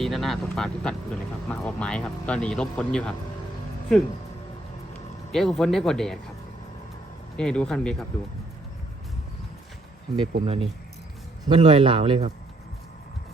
ดีนะหน้าตกปลาทุกตัดเลยนะครับ มาออกไม้ครับ ตอนนี้ลบฝนอยู่ครับ ซึ่งเด็กกว่าฝนเด็กกว่าแดดครับ นี่ดูคันเบรกครับดูคันเบรกปุ่มแล้วนี่มันลอยหลาวเลยครับ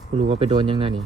กูรู้ว่าไปโดนยังไงนี่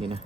นี่นะ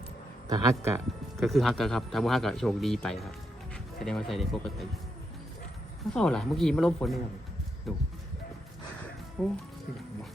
แต่ฮักกะก็คือฮักกะครับ ถ้าว่าฮักกะโชคดีไปครับแสดงว่าใส่ได้ปกติไม่เฝ้าล่ะเมื่อกี้มาลบฝนเลยครับดูโอ้ยอย่างวะ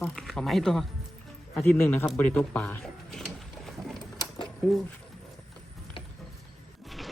อ๋อเอาไม้ตัว อาทิตย์หนึ่งนะครับบริโตกป่า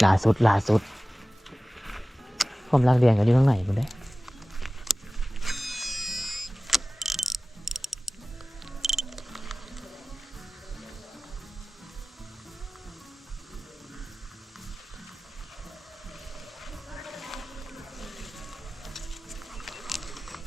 ล่าสุดล่าสุดผมรักเรียนกันอยู่ข้างไหนคุณได้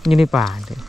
อยู่ในป่าเลย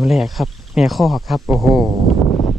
ต็มแรกครับเมียข้อครับ โอ้โห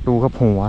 ดูครับหัว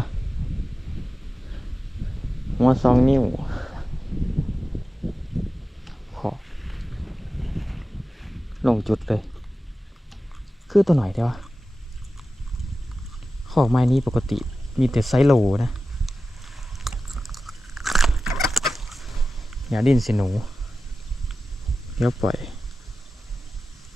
หัวสองนิ้วขอลงจุดเลย คือตัวหน่อยได้วะขอกไม้นี้ปกติมีแต่ไซโลนะ อย่าดิ้นสิหนู เดี๋ยวปล่อย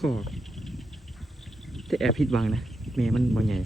ก็แต่แอบผิดหวังนะเมย์มันบ่ใหญ่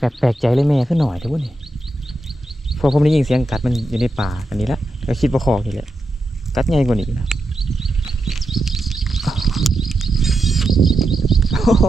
ครับแปลกใจเลยแม่ขึ้นหน่อยเถอะวะนี่พอผมได้ยินเสียงกัดมันอยู่ในป่าอันนี้ละก็คิดว่าคอกนี่แหละกัดใหญ่กว่านี้นะ โอ้โห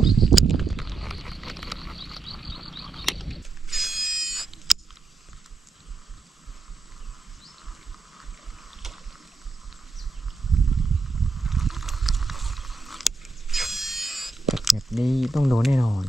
แบบ นี้ต้องโดนแน่นอน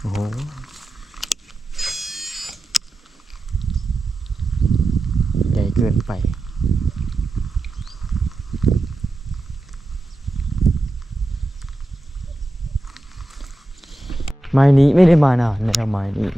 โอ้โหใหญ่เกินไป ไม้นี้ไม่ได้มานานแล้วไม้นี้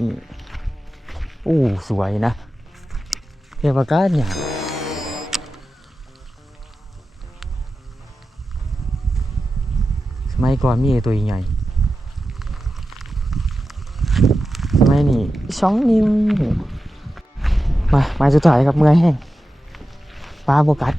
อู้สวยนะเทวกาศเนี่ยสมัยก่อนนี้ตัวใหญ่สมัยนี้สองนิ้วมาไม้สุดท้ายครับเมื่อยแห้งปลาโบกัด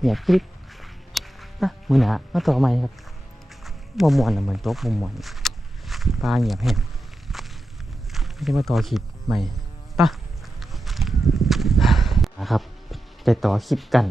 เนี่ยคลิปนะมือหนามาต่อใหม่ครับ บ่มวนอะเหมือนโต๊ะบ่มวนปลาเงียบแห้งไม่ได้มาต่อคลิปใหม่ปะนะครับไปต่อคลิปกัน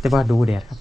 แต่ว่าดูแดดครับ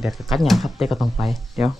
แดดกับกัดหยางครับแต่ก็ต้องไป เดี๋ยว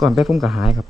ก่อนไปพุ่มกับหายครับ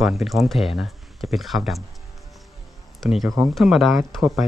ก่อนเป็นของแถนะ จะเป็นข้าวดำ ตัวนี้ก็ของธรรมดาทั่วไป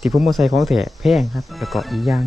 ที่ผมมาใส่ของแท้แพงครับแล้วก็อีกอย่าง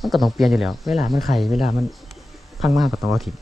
มันก็ต้องเปลี่ยนอยู่แล้ว เวลามันไข่เวลามันพังมากก็ต้องเอาถิ่ม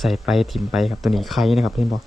ใส่ไปถิ่มไปครับตัวนี้ไข่นะครับเห็นบ่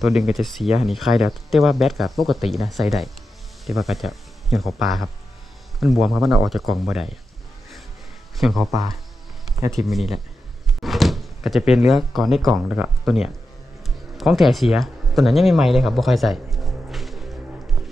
ตัวดึงก็จะเสียอันนี้ไข่แล้วแต่ว่าแบตกับปกตินะใส่ได้แต่ว่าก็จะหย่อนของปลาครับ มันบวมครับมันเอาออกจากกล่องบ่ได้หย่อนของปลาแค่ถิ่มมินี่แหละก็จะเป็นเรือก่อนในกล่องแล้วก็ตัวเนี้ยของแถะเสีย ตัวนั้นยังไม่ใหม่เลยครับบ่ค่อยใส่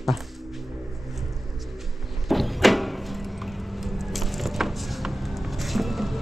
ไป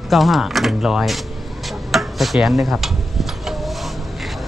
เก้าห้าหนึ่งร้อยสแกนด้วยครับ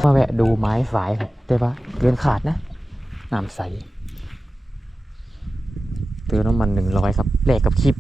มาแวะดูไม้ฝายครับแต่ว่าเกินขาดนะน้ำใสเติมน้ำมันหนึ่งร้อยครับแลกกับคลิป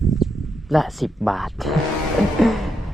ละสิบบาท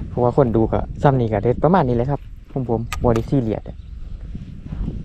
เพราะว่าคนดูก็ซ้ำนี่ก็ได้ประมาณนี้เลยครับ ผมผมบอดี้ซีเรียด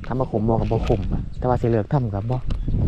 ทำมาขมบอกกับบ่ขมแต่ว่าเสิเหลือกทำกับบ่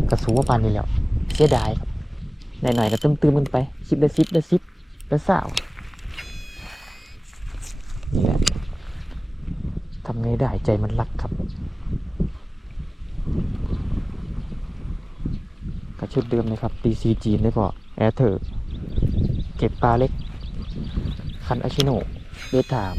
กระสูว่าปานนี้แล้วเสียดายครับหน่อยๆก็ตึมๆมันไปสิบละสิบละสิบละสาวนี่แหละทำไงได้ใจมันรักครับก็ชุดเดิมเลยครับ DC จีนได้พอแอร์เธอเก็บปลาเล็ก คันอาชิโนเดทาม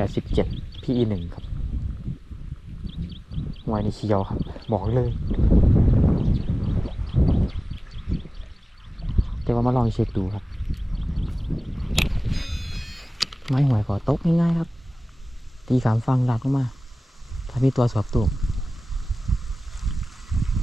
87 PE 1 ครับ วายนี่เคียวครับบอกเลย แต่ว่ามาลองเช็คดูครับ ไม้หวยขอตกง่ายๆครับ ตีสามฟังหลักลงมา ถ้ามีตัวสอบตัว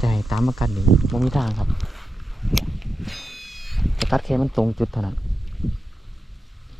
จะให้ตามมากันนี่ไม่มีทางครับจะตัดแค่มันตรงจุดเท่านั้น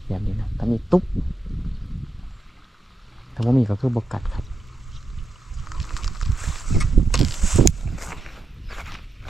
แบบนี้นะถ้ามีตุ๊บถ้าว่ามีก็คือบกัดครับ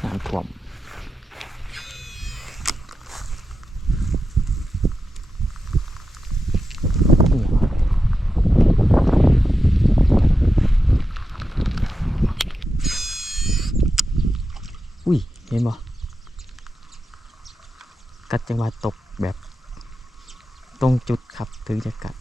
น้ำท่วมอุ้ย เห็นบ่กัดจังหวะตกแบบตรงจุดครับ ถึงจะกัด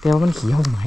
แต่ว่ามันเขียวไหม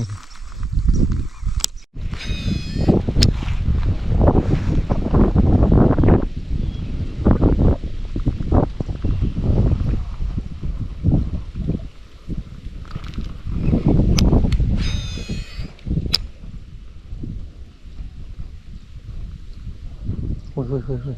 ฮ้ยเฮ้ย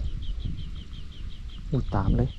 อุ้ตามเลย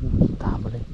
อุ้ตามมาเลย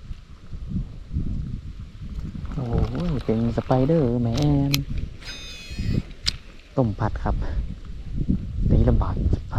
โอ้ยเป็นสไปเดอร์แมน ต้มผัดครับ นี่ลำบากจะไป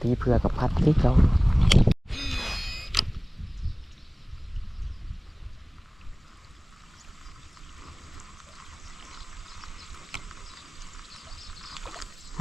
ตีเพื่อกับพัดที่เขา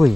ุ้ย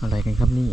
อะไรกันครับนี่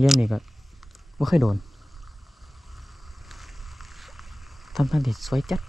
เยี่ยมนี่ก็ไม่เคยโดน ทำทันที่สวยจัด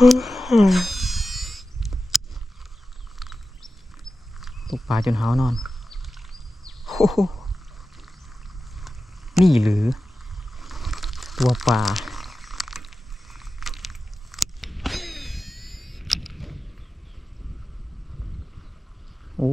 ตกปลาจนหาวนอนโอ้โหนี่หรือ ตัวปลา โอ้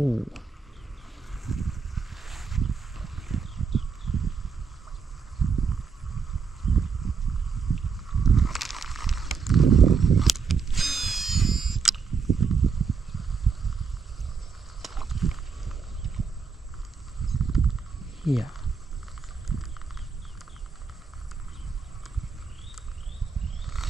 เฮีย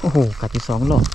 โอ้โห กัดที่สองหลอก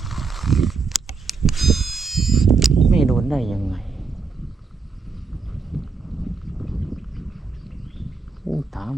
ไม่โดนได้ยังไง โอ้ตาม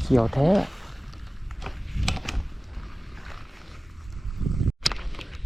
เขียวแท้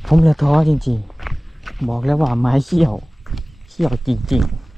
ผมเลยท้อจริงๆ บอกแล้วว่าไม้เขียว เขียวจริง ๆ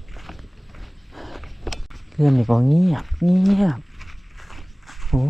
เรื่องนี้ก็เงียบเงียบโอ้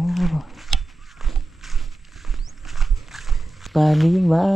ปลานี้ไว้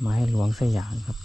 ไม้หลวงสยามครับ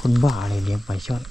คนบ้าอะไรเลี้ยงไปช่อน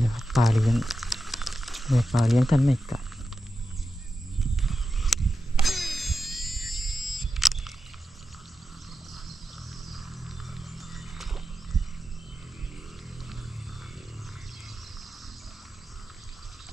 นี่เลยครับปลาเลี้ยงแม่ปลาเลี้ยงท่านไม่กัด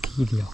ทีเดียว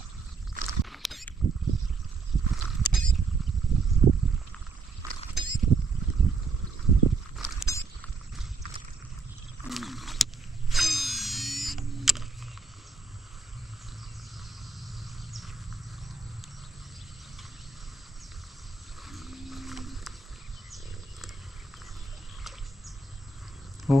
โอ้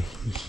ยป่า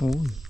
เฮ้ยเหี้ย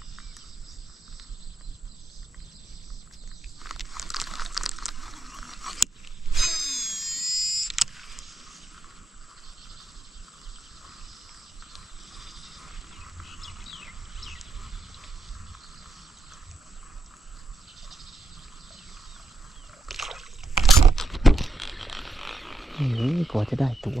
โอ้ยเฮ้ย กว่าจะได้ตัว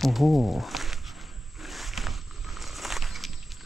โอ้โห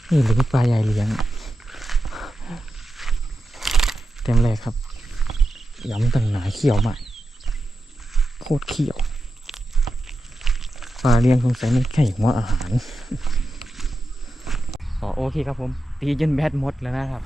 นี่หรือปลาใหญ่เลี้ยง เต็มเลยครับย้ำตั้งหนาเขียวใหม่ โคตรเขียว ปลาเลี้ยงคงใส่ไม่แค่หัวอาหารอ๋อโอเคครับผม ตีจนแบตหมดแล้วนะครับ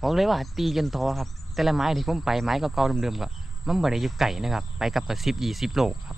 บอกเลยว่าตีจนท้อครับ แต่ละไม้ที่ผมไปไม้ก็เก่าเดิมๆก็ มันไม่ได้อยู่ไก่นะครับ ไปกับกระซิบยี่สิบโลครับ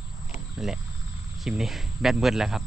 นั่นแหละคลิปนี้แบดเบิร์ดแล้วครับ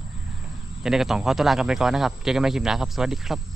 จะได้กระต่องข้อตัวลากันไปก่อนนะครับเจอกันใหม่คลิปหน้าครับสวัสดีครับ